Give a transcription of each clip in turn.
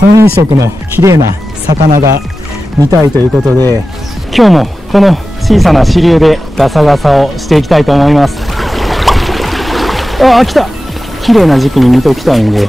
婚姻色の綺麗な魚が見たいということで今日もこの小さな支流でガサガサをしていきたいと思います。ああ来た。綺麗な時期に見ときたいんで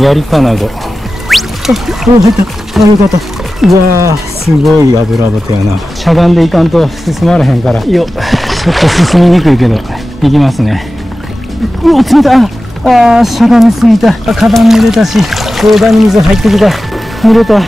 やり金具あお入った。あよかった。うわーすごい油ボやな。しゃがんでいかんと進まれへんから。よちょっと進みにくいけど行きますね。うお冷たい。ああしゃがみすぎた。あカバン濡れたしボーダーに水入ってきた。濡れた。うわ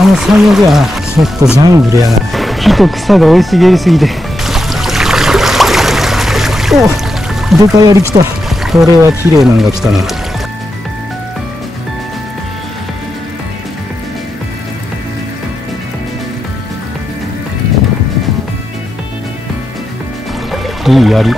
あの最悪やなちょっとジャングルや。な木と草が生い茂りすぎて。おでかいやり来た。これは綺麗なのが来たな。いいやり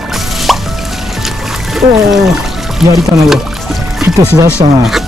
おおやりたなよヒットしだしたな。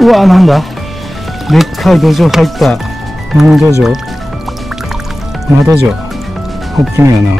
うわなんだ？でっかい土壌入った。何土壌？窓土壌。大きいやな。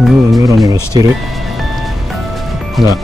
ニョロニョロしてる。ほら。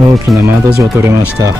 大きな窓状取れました。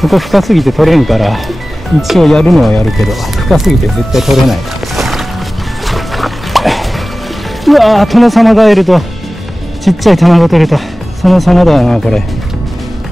ここ深すぎて取れんから一応やるのはやるけど深すぎて絶対取れない。うわー殿様がいると。ちっちゃい卵取れた。その様だよなこれ。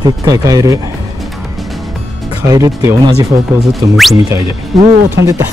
でっかいカエル。カエルって同じ方向ずっと向くみたいで。おお飛んでった。ほ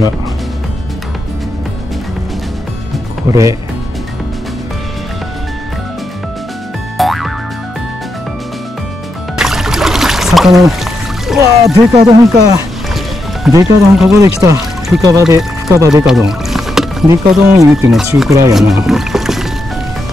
ら。これ。魚。うわーデカ丼か。デカ丼ここで来た。深場で深場デカ丼。デカ丼言うても中くらいやな。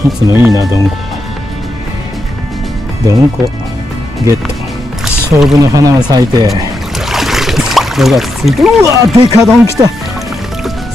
いつもいいなどんこどんこゲット。勝負の花が咲いて5月ついてうわデカ丼来た。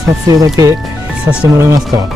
撮影だけさせてもらえますか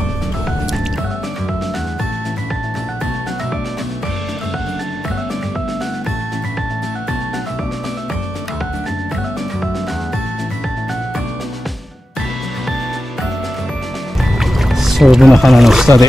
勝負の花の下で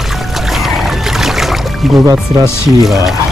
5月らしいわ。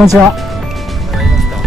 こんにちは。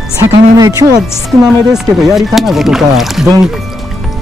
魚ね今日は少なめですけどやり卵とかどん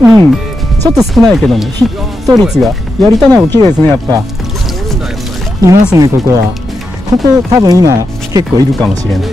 うん。ちょっと少ないけどねヒット率がやり卵綺麗ですねやっぱ。いますねここは。ここ多分今結構いるかもしれない。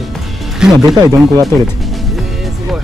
今でかいどんこが取れてえー、すごい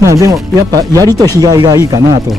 まあでもやっぱやりと被害がいいかなと。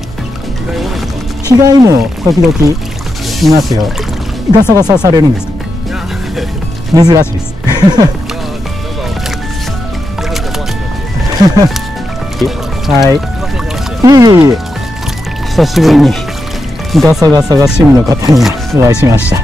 被害も時々いますよ。ガサガサされるんです。珍しいです。はい。いえいえいえ。久しぶりにガサガサが趣味の方にお会いしました。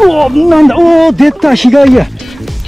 おおなんだ。おお出た被害や。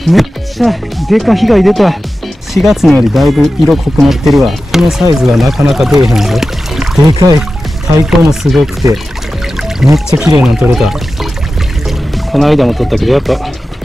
めっちゃでか被害出た。4月のよりだいぶ色濃くなってるわ。このサイズはなかなか出えへんぞ。でかい。太鼓もすごくて。めっちゃ綺麗なの撮れた。この間も撮ったけどやっぱ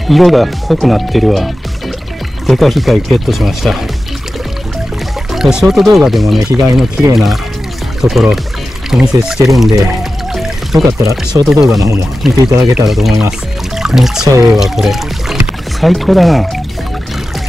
色が濃くなってるわ。でかい機械ゲットしました。ショート動画でもね被害の綺麗なところお見せしてるんでよかったらショート動画の方も見ていただけたらと思います。めっちゃええわこれ。最高だな。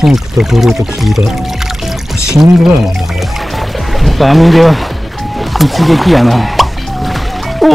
ピンクとブルーと黄色。シングルやもんだこれ。やっぱ網では一撃やな。お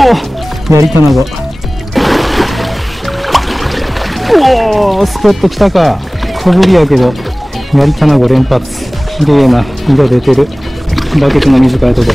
おやり卵。おおスポット来たか。小ぶりやけどやり卵連発。綺麗な色出てる。バケツの水からとこ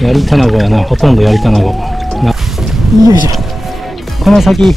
ろ。やり卵やな。ほとんどやり卵な。よいしょ。この先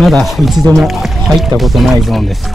まだ一度も入ったことないゾーンです。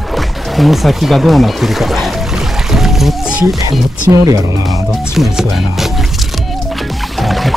この先がどうなってるか。どっちどっちもおるやろな。どっちもそうやな。あこ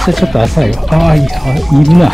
っちはちょっと浅いわ。ああいいるな。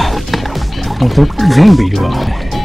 もうど全部いるわ。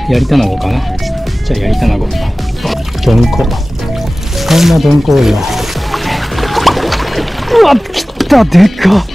やり卵かな。ちっちゃいやり卵どんこそんなどんこ多いわ。うわ来た。でか。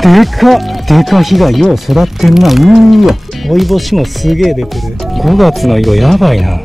でか。でか被害よう育ってんな。うーわ。追い星もすげえ出てる。5月の色やばいな。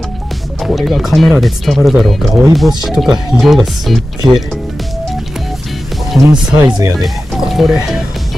これがカメラで伝わるだろうか。追い星とか色がすっげえ。このサイズやで。これ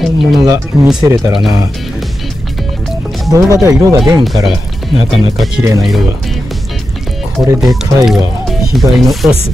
本物が見せれたらな動画では色が出んからなかなか綺麗な色が。これでかいわ。被害のオス。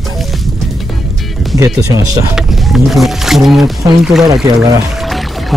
ゲットしました。これもポイントだらけやから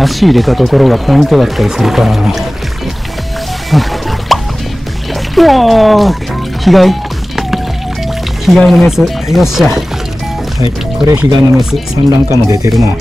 足入れたところがポイントだったりするからな。うわー。被害。被害のメス。よっしゃ。はい。これ被害のメス。産卵化も出てるな。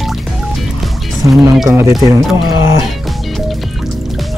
産卵化が出てる。うわー。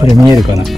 これ見えるかな？こ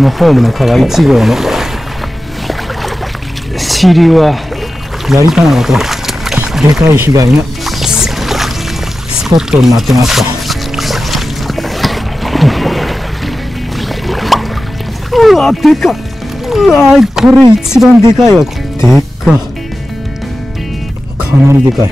のホームの川1号の支流はやりたなとでかい被害のスポットになってましたうわでかうわこれ一番でかいわ。でっか。かなりでかい。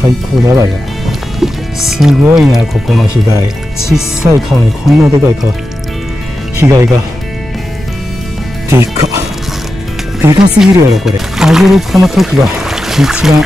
最高やばいなすごいなここの被害。小さい川にこんなでかい川。被害が。でか。でかすぎるやろこれ。上げるこの時が。一番。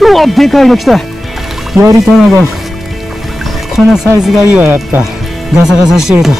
うわでかいの来た。やり卵このサイズがいいわやっぱ。ガサガサしてると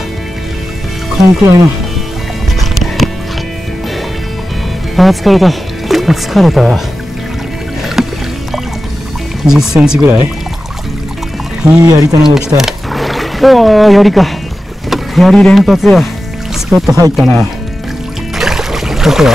こんくらいの。あ疲れた。あ疲れたわ。10センチぐらい。いいやり卵来た。おおやりか。やり連発や。スポット入ったな。ここは。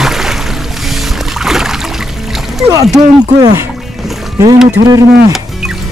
うわどんこや。ええの取れるな。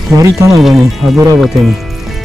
やり卵に。油ボテに。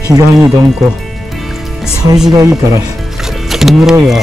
被害にどんこサイズがいいからおもろいわ。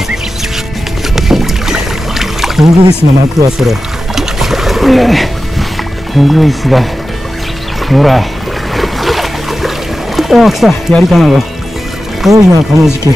ウグイスの膜はそれ。うグイスがほら。おお来た。やり卵多いなこの時期。こ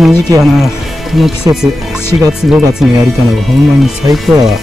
の時期やな。この季節。4月5月のやり卵ほんまに最高やわ。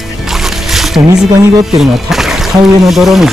水が濁ってるのは田植えの泥水。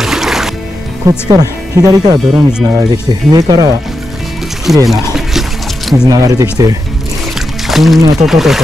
こっちから左から泥水流れてきて上からは綺麗な水流れてきてるこんなとことか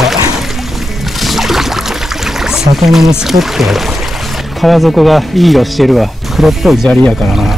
魚のスポット川底がいい色してるわ。黒っぽい砂利やからな。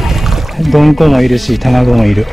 どんこもいるし卵もいる。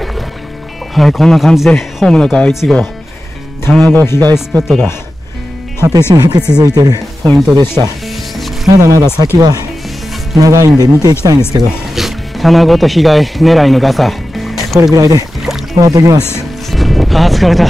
はいこんな感じでホームの川1号卵被害スポットが果てしなく続いてるポイントでした。まだまだ先は長いんで見ていきたいんですけど卵と被害狙いのガサこれぐらいで終わっておきます。あー疲れた。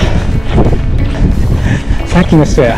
さっきの人や。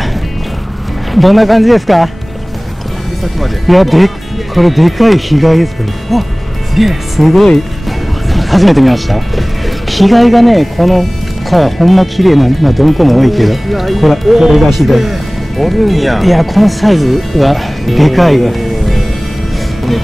どんな感じですか？いやでこれでかい被害ですこれ。あすげえ。すごい。初めて見ました。被害がねこの川ほんま綺麗な、まあ、どんこも多いけど。ほらこれが被害おるんや。いやこのサイズはでかいわ。ね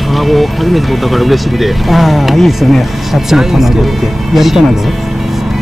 卵を初めて取ったから嬉しくて。ああいいですよね。シャチの卵って。やり卵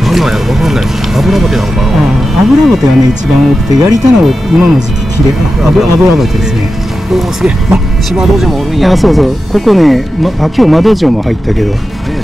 なんなんやろわかんない。油ボテなのかな油ボテがね一番多くてやり卵今の時期綺麗あ油油ボテですねおおすげえ。あ島道場もおるんや。あそうそう。ここね、ま、あ今日窓城も入ったけど。ね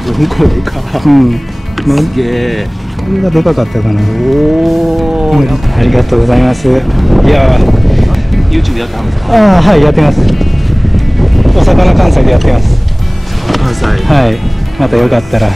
どんこいか。うん、ま、すげえ。これがでかかったかな。おお、うん。ありがとうございます。いやー YouTube やってはるんですか？ああはいやってます。お魚関西でやってます。関西。はい。またよかったら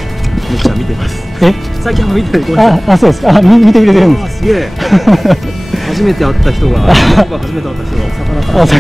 めっちゃ見てます。え？最近は見てない。ああそうですか。あみ見てくれてるんであすすげえ。初めて会った人が初めて会った人が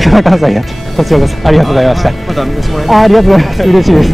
魚関西や。こちらこそありがとうございました。はまた見させてもらいます。あありがとうございます嬉しいです。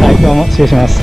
はい今日も失礼します。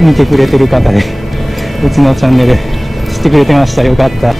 見てくれてる方でうちのチャンネル知ってくれてました。よかった。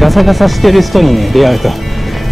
ガサガサしてる人にね出会うと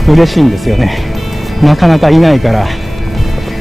嬉しいんですよね。なかなかいないから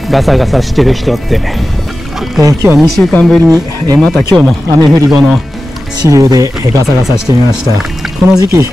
ガサガサしてる人って、え今日は2週間ぶりに、えまた今日も雨降り後の支流で、えガサガサしてみました。この時期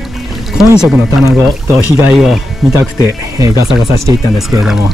婚姻色の卵と被害を見たくて、えガサガサしていったんですけれども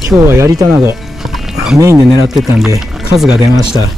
今日はやり卵メインで狙ってたんで数が出ました。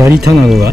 やり卵が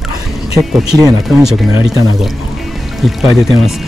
結構綺麗な婚姻色のやり卵いっぱい出てます。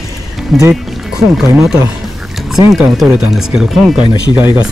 で今回また前回も取れたんですけど今回の被害が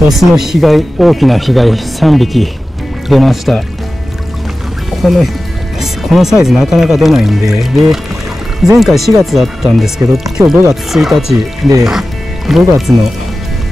オスの被害大きな被害3匹出ました。このこのサイズなかなか出ないんでで前回4月だったんですけど今日5月1日で5月の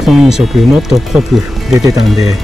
婚姻色もっと濃く出てたんで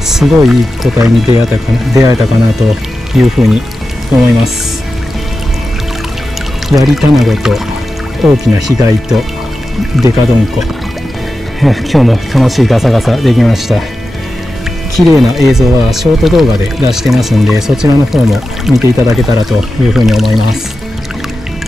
すごいいい個体に出会えたかな出会えたかなというふうに思います。ヤリタナゴと大きなヒガイとデカドンコ。今日も楽しいガサガサできました。綺麗な映像はショート動画で出してますんでそちらの方も見ていただけたらというふうに思います。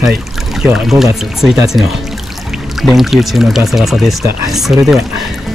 はい。今日は5月1日の連休中のガサガサでした。それでは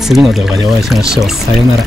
次の動画でお会いしましょう。さようなら。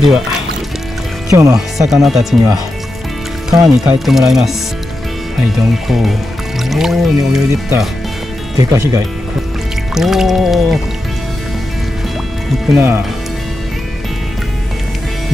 では今日の魚たちには川に帰ってもらいます。はいどんこおおに泳いでった。でか被害。おお行くな。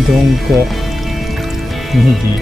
どんこ右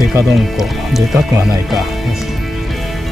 でかどんこでかくはないか。よし。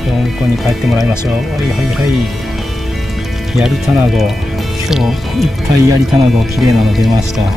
どんこに帰ってもらいましょう。はいはいはい。やりたなご今日いっぱいやりたなご綺麗なの出ました。は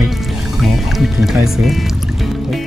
い。もう一気に返す。はい